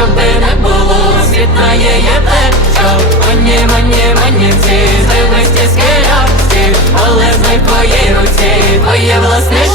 все, що би не було, світна є те, що мені, мені, мені всі звивисті скелясті, але знай твої руці, твоє власне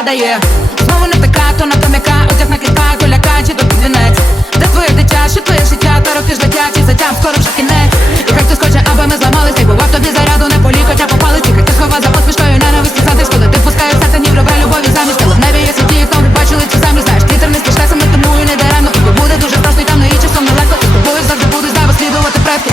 видає Знову не така, то на томяка, одяг на кілька, коляка, чи то підвінець Де твоє дитя, що твоє життя, та роки ж летять, і затям скоро вже кінець. І хай хтось хоче, аби ми зламались, не бував тобі заряду, не полі, хоча попали ці, хай ти схова за посмішкою ненависті задиш, коли ти впускаєш серце, ні в любе любові замість Коли в небі є світі, хто не бачили цю землю, знаєш, вітер не спішка, саме тому і не даремно. Тобі буде дуже страшно і там і часом нелегко, і з тобою завжди будуть знаю слідувати предки.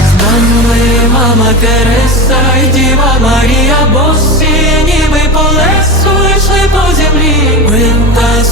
Мама Тереса Діва Марія Босі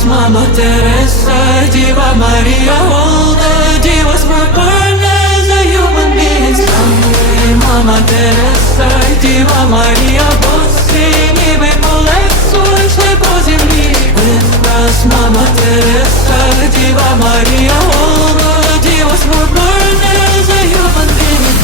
мама Тереса, Діва Марія All the divas were born as a human beings Мами, мама Тереса і Діва Марія Босі ніби по лесу йшли по землі Винтас, мама Тереса, Діва Марія All the divas were born as a human being